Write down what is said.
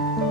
Bye.